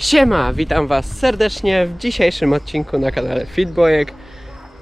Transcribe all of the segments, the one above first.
Siema, witam Was serdecznie w dzisiejszym odcinku na kanale Fitbojek.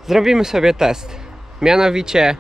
Zrobimy sobie test, mianowicie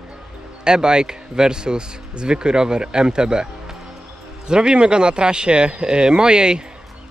e-bike versus zwykły rower MTB. Zrobimy go na trasie y, mojej.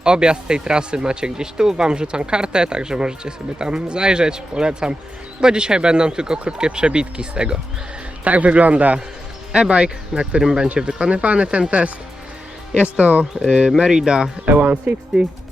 Objazd tej trasy macie gdzieś tu, Wam rzucam kartę, także możecie sobie tam zajrzeć, polecam, bo dzisiaj będą tylko krótkie przebitki z tego. Tak wygląda e-bike, na którym będzie wykonywany ten test. Jest to y, Merida E160,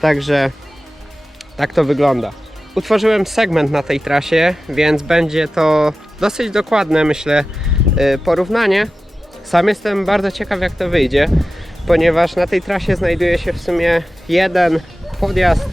także tak to wygląda. Utworzyłem segment na tej trasie, więc będzie to dosyć dokładne, myślę, y, porównanie. Sam jestem bardzo ciekaw, jak to wyjdzie, ponieważ na tej trasie znajduje się w sumie jeden podjazd,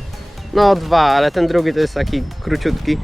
no dwa, ale ten drugi to jest taki króciutki.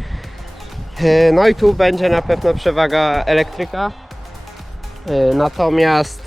Y, No i tu będzie na pewno przewaga elektryka, Y, natomiast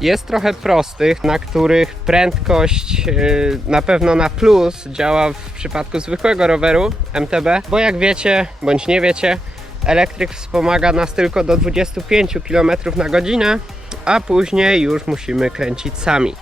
jest trochę prostych, na których prędkość y, na pewno na plus działa w przypadku zwykłego roweru MTB, bo jak wiecie, bądź nie wiecie, elektryk wspomaga nas tylko do 25 km na godzinę, a później już musimy kręcić sami.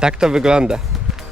Tak to wygląda.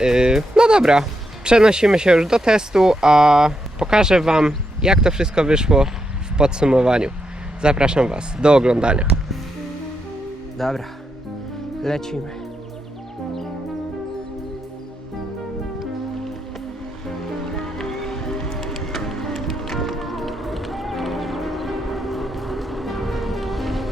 Y, No dobra, przenosimy się już do testu, a pokażę Wam, jak to wszystko wyszło w podsumowaniu. Zapraszam Was do oglądania. Dobra, lecimy.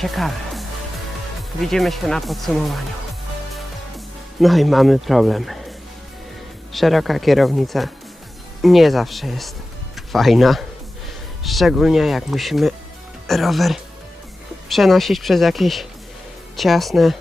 Ciekawe. Widzimy się na podsumowaniu. No i mamy problem. Szeroka kierownica nie zawsze jest fajna. Szczególnie jak musimy rower przenosić przez jakieś ciasne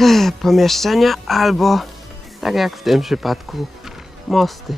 e, pomieszczenia albo tak jak w tym przypadku mosty.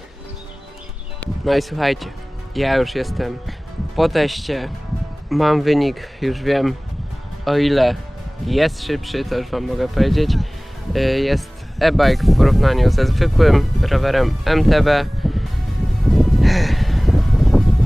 No i słuchajcie, ja już jestem po teście. Mam wynik, już wiem o ile jest szybszy, to już wam mogę powiedzieć. Y, Jest e-bike w porównaniu ze zwykłym rowerem MTB.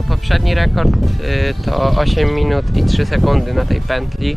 Poprzedni rekord y, to 8 minut i 3 sekundy na tej pętli.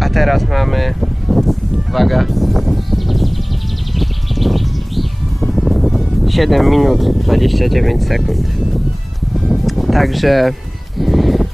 A teraz mamy, uwaga, 7 minut 29 sekund. Także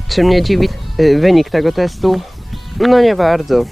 czy mnie dziwi y, wynik tego testu? No nie bardzo.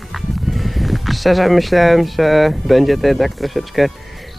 Szczerze myślałem, że będzie to jednak troszeczkę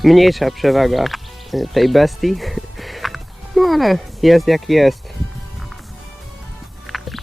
mniejsza przewaga y, tej bestii. No ale jest jak jest.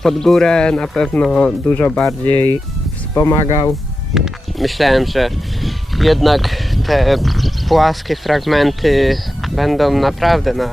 Pod górę na pewno dużo bardziej wspomagał. Myślałem, że jednak te płaskie fragmenty będą naprawdę na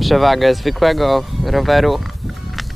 przewagę zwykłego roweru,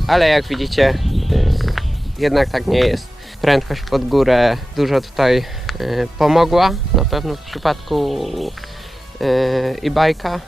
ale jak widzicie, y, jednak tak nie jest. Prędkość pod górę dużo tutaj y, pomogła, na pewno w przypadku y, e-bike'a.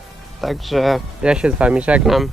Także ja się z Wami żegnam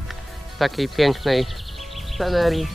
w takiej pięknej scenerii.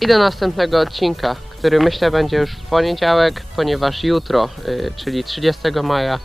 I do następnego odcinka, który myślę będzie już w poniedziałek, ponieważ jutro, czyli 30 maja,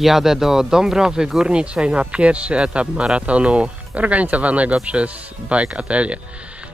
jadę do Dąbrowy Górniczej na pierwszy etap maratonu organizowanego przez Bike Atelier.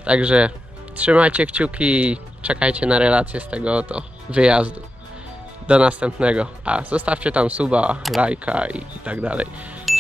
Także trzymajcie kciuki i czekajcie na relacje z tego oto wyjazdu. Do następnego. A zostawcie tam suba, lajka i, i tak dalej.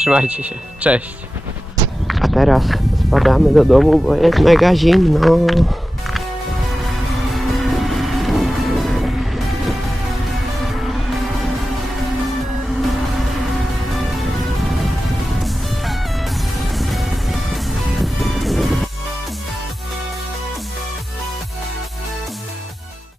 Trzymajcie się. Cześć. A teraz spadamy do domu, bo jest mega zimno.